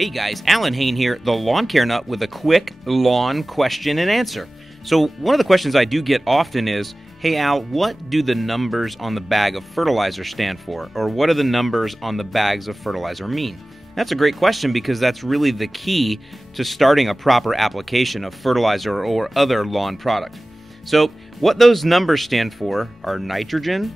Hey guys, Allyn Hane here, the Lawn Care Nut, with a quick lawn question and answer. So, one of the questions I do get often is Hey Al, what do the numbers on the bag of fertilizer stand for? Or what do the numbers on the bags of fertilizer mean? That's a great question because that's really the key to starting a proper application of fertilizer or other lawn product. So, what those numbers stand for are nitrogen,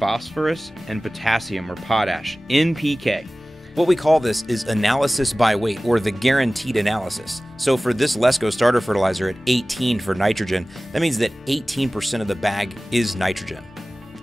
phosphorus, and potassium or potash, NPK. What we call this is analysis by weight or the guaranteed analysis. So for this Lesco starter fertilizer at 18 for nitrogen, that means that 18% of the bag is nitrogen,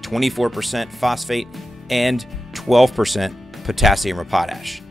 24% phosphate, and 12% potassium or potash.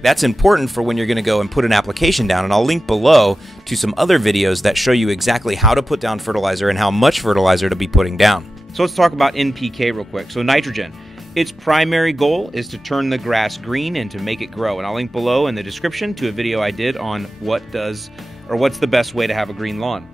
That's important for when you're going to go and put an application down, and I'll link below to some other videos that show you exactly how to put down fertilizer and how much fertilizer to be putting down. So let's talk about NPK real quick. So nitrogen. Its primary goal is to turn the grass green and to make it grow. And I'll link below in the description to a video I did on what does or what's the best way to have a green lawn.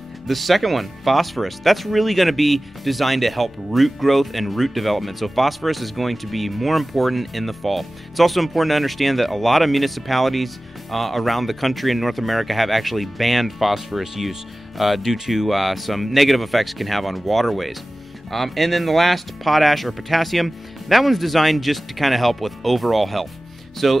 The second one, phosphorus, that's really going to be designed to help root growth and root development. So, phosphorus is going to be more important in the fall. It's also important to understand that a lot of municipalities uh, around the country in North America have actually banned phosphorus use uh, due to uh, some negative effects it can have on waterways. Um, and then the last, potash or potassium, that one's designed just to kind of help with overall health. So,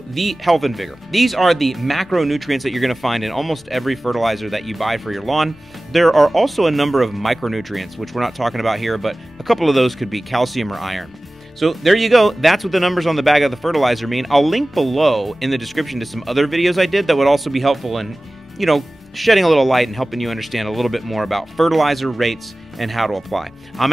the health and vigor. These are the macronutrients that you're going to find in almost every fertilizer that you buy for your lawn. There are also a number of micronutrients, which we're not talking about here, but a couple of those could be calcium or iron. So, there you go. That's what the numbers on the bag of the fertilizer mean. I'll link below in the description to some other videos I did that would also be helpful in, you know, shedding a little light and helping you understand a little bit more about fertilizer rates and how to apply. I'm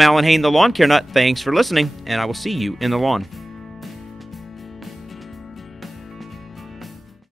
Allyn Hane, the Lawn Care Nut. Thanks for listening, and I will see you in the lawn.